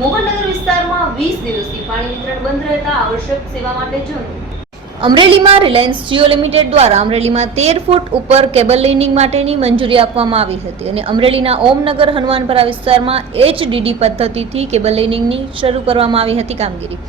મોહનનગર વિસ્તારમાં વીસ દિવસથી પાણી વિતરણ બંધ રહેતા આવશ્યક સેવા માટે જણું અમરેલીમાં રિલાયન્સ જીઓ લિમિટેડ દ્વારા અમરેલીમાં તેર ફૂટ ઉપર કેબલ લાઇનિંગ માટેની મંજૂરી આપવામાં આવી હતી અને અમરેલીના ઓમનગર હનુમાનપરા વિસ્તારમાં એચડીડી પદ્ધતિથી કેબલ લાઇનિંગની શરૂ કરવામાં આવી હતી કામગીરી.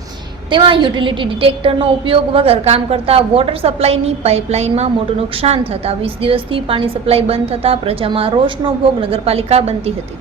તેમાં યુટિલિટી ડિટેક્ટરનો ઉપયોગ વગર કામ કરતા વોટર સપ્લાયની પાઇપલાઇનમાં મોટું નુકસાન થતાં વીસ દિવસથી પાણી સપ્લાય બંધ થતાં પ્રજામાં રોષનો ભોગ નગરપાલિકા બનતી હતી.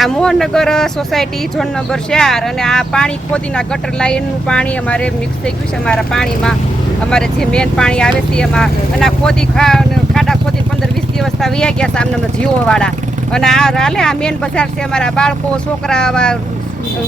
આ મોહનનગર સોસાયટી ઝોન નંબર ચાર અને આ પાણી ખોદીના ગટર લાઈનનું પાણી અમારે મિક્સ થઈ ગયું છે. અમારા પાણીમાં અમારે જે મેન પાણી આવે છે એમાં અને આ ખોદી ખાડા ખોદી પંદર વીસ દિવસ વયા ગયા છે આમને જીવોવાળા. અને આ હાલે આ મેન બજાર છે અમારા બાળકો છોકરા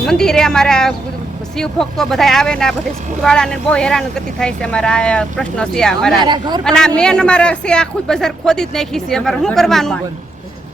મંદિરે અમારા શિવ ભક્તો બધા આવે ને આ બધી સ્કૂલ વાળાને બહુ હેરાન ગતિ થાય છે અમારા આ પ્રશ્ન છે અમારા. અને આ મેન અમારા છે. આખું બજાર ખોદી જ નાખી છે. અમારે શું કરવાનું?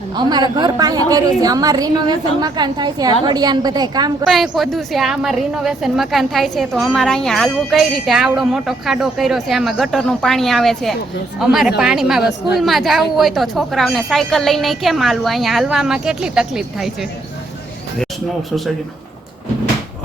અમારા ઘર પાસે કર્યું છે. અમારે રિનોવેશન મકાન થાય છે. અઠવાડિયા બધા કામ કઈ ખોદ્યું છે. અમાર અમારે રિનોવેશન મકાન થાય છે. તો અમારે અહીંયા હાલવું કઈ રીતે? આવડો મોટો ખાડો કર્યો છે. આમાં ગટરનું પાણી આવે છે. અમારે પાણીમાં સ્કૂલમાં જવું હોય તો છોકરાઓને સાયકલ લઈને કેમ હાલવું? અહીંયા હાલવામાં કેટલી તકલીફ થાય છે?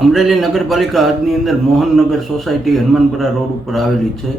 અમરેલી નગરપાલિકા હદની અંદર મોહનનગર સોસાયટી હનુમાનપુરા રોડ ઉપર આવેલી છે.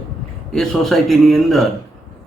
એ સોસાયટીની અંદર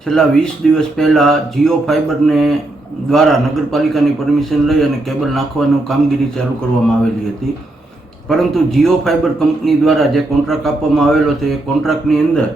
છેલ્લા વીસ દિવસ પહેલાં જીઓ ફાઇબરને દ્વારા નગરપાલિકાની પરમિશન લઈ અને કેબલ નાખવાનું કામગીરી ચાલુ કરવામાં આવેલી હતી. પરંતુ જીઓ ફાઇબર કંપની દ્વારા જે કોન્ટ્રાક્ટ આપવામાં આવેલો છે, એ કોન્ટ્રાક્ટની અંદર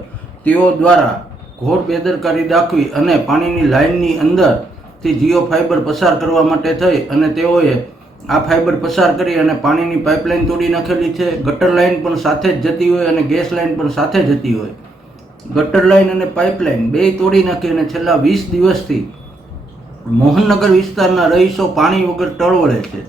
તેઓ દ્વારા ઘોર બેદરકારી દાખવી અને પાણીની લાઇનની અંદરથી જીઓ ફાઇબર પસાર કરવા માટે થઈ અને તેઓએ આ ફાઇબર પસાર કરી અને પાણીની પાઇપલાઇન તોડી નાખેલી છે. ગટર લાઇન પણ સાથે જ જતી હોય અને ગેસ લાઇન પણ સાથે જતી હોય. ગટર લાઇન અને પાઇપલાઇન બે તોડી નાખી અને છેલ્લા વીસ દિવસથી મોહનનગર વિસ્તારના રહીશો પાણી વગર ટળવળે છે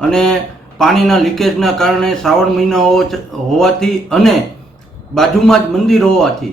અને પાણીના લીકેજના કારણે શ્રાવણ મહિનાઓ હોવાથી અને બાજુમાં જ મંદિર હોવાથી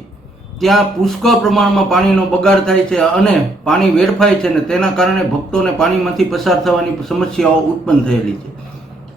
ત્યાં પુષ્કળ પ્રમાણમાં પાણીનો બગાડ થાય છે અને પાણી વેડફાય છે ને તેના કારણે ભક્તોને પાણીમાંથી પસાર થવાની સમસ્યાઓ ઉત્પન્ન થયેલી છે.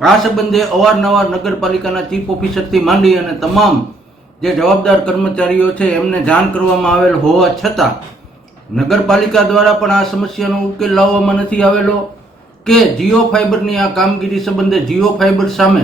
આ સંબંધે અવારનવાર નગરપાલિકાના ચીફ ઓફિસરથી માંડી અને તમામ જે જવાબદાર કર્મચારીઓ છે એમને જાણ કરવામાં આવેલ હોવા છતાં નગરપાલિકા દ્વારા પણ આ સમસ્યાનો ઉકેલ લાવવામાં નથી આવેલો કે જીઓ ફાઇબરની આ કામગીરી સંબંધે જીઓ ફાઇબર સામે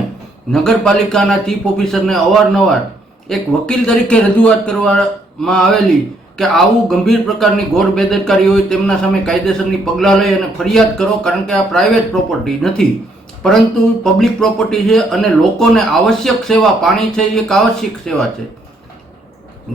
નગરપાલિકાના ચીફ ઓફિસરને અવારનવાર એક વકીલ તરીકે રજૂઆત કરવામાં આવેલી કે આવું ગંભીર પ્રકારની ઘોર બેદરકારી હોય તેમના સામે કાયદેસરની પગલાં લઈ અને ફરિયાદ કરો કારણ કે આ પ્રાઇવેટ પ્રોપર્ટી નથી. પરંતુ પબ્લિક પ્રોપર્ટી છે અને લોકોને આવશ્યક સેવા પાણી છે એ એક આવશ્યક સેવા છે.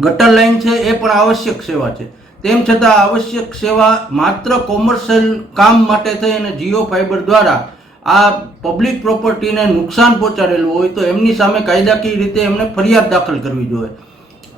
ગટર લાઈન છે એ પણ આવશ્યક સેવા છે. તેમ છતાં આવશ્યક સેવા માત્ર કોમર્શિયલ કામ માટે થઈ અને જીઓ ફાઇબર દ્વારા આ પબ્લિક પ્રોપર્ટીને નુકસાન પહોંચાડેલું હોય તો એમની સામે કાયદાકીય રીતે એમને ફરિયાદ દાખલ કરવી જોઈએ.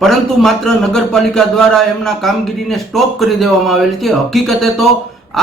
પરંતુ માત્ર નગરપાલિકા દ્વારા એમના કામગીરીને સ્ટોપ કરી દેવામાં આવેલી છે. હકીકતે તો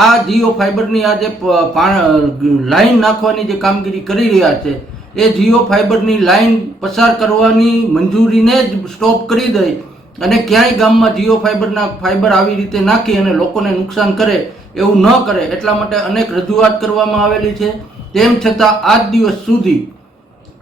આ જીઓ ફાઇબરની આ જે લાઈન નાખવાની જે કામગીરી કરી રહ્યા છે, એ જીઓ ફાઇબરની લાઈન પસાર કરવાની મંજૂરીને જ સ્ટોપ કરી દઈ. અને ક્યાંય ગામમાં જીઓ ફાઇબરના ફાઇબર આવી રીતે નાખી અને લોકોને નુકસાન કરે એવું ન કરે, એટલા માટે અનેક રજૂઆત કરવામાં આવેલી છે. તેમ છતાં આજ દિવસ સુધી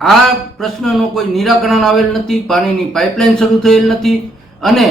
આ પ્રશ્નનો કોઈ નિરાકરણ આવેલ નથી, પાણીની પાઇપલાઇન શરૂ થયેલ નથી અને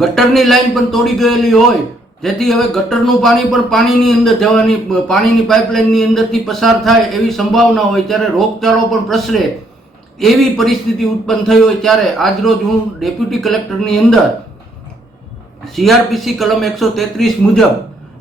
ગટરની લાઈન પણ તોડી ગયેલી હોય, જેથી હવે ગટરનું પાણી પણ પાણીની અંદર જવાની, પાણીની પાઇપલાઇનની અંદરથી પસાર થાય એવી સંભાવના હોય, ત્યારે રોગચાળો પણ પ્રસરે. એવી પરિસ્થિતિ ઉત્પન્ન થઈ હોય ત્યારે આજરોજ હું ડેપ્યુટી કલેક્ટરની અંદર સીઆરપીસી કલમ એકસો તેત્રીસ મુજબ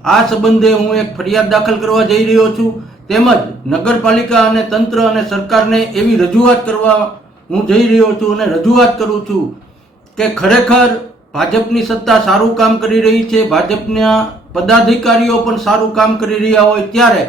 આ સંબંધે હું એક ફરિયાદ દાખલ કરવા જઈ રહ્યો છું. તેમજ નગરપાલિકા અને તંત્ર અને સરકારને એવી રજૂઆત કરવા હું જઈ રહ્યો છું અને રજૂઆત કરું છું કે ખરેખર ભાજપની સત્તા સારું કામ કરી રહી છે. ભાજપના પદાધિકારીઓ પણ સારું કામ કરી રહ્યા હોય ત્યારે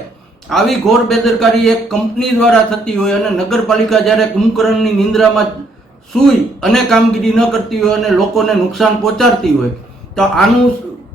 આવી ઘોર બેદરકારી એક કંપની દ્વારા થતી હોય અને નગરપાલિકા જ્યારે કુંભકરણની નિંદ્રામાં સૂઈ અને કામગીરી ન કરતી હોય અને લોકોને નુકસાન પહોંચાડતી હોય, તો આનું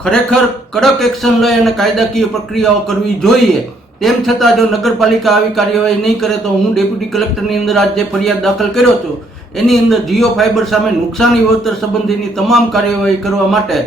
ખરેખર કડક એક્શન લઈ અને કાયદાકીય પ્રક્રિયાઓ કરવી જોઈએ. તેમ છતાં જો નગરપાલિકા આવી કાર્યવાહી નહીં કરે તો હું ડેપ્યુટી કલેક્ટરની અંદર આજે ફરિયાદ દાખલ કર્યો છું, એની અંદર જીઓ ફાઇબર સામે નુકસાની વળતર સંબંધીની તમામ કાર્યવાહી કરવા માટે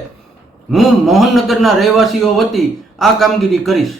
હું મોહનનગરના રહેવાસીઓ વતી આ કામગીરી કરીશ.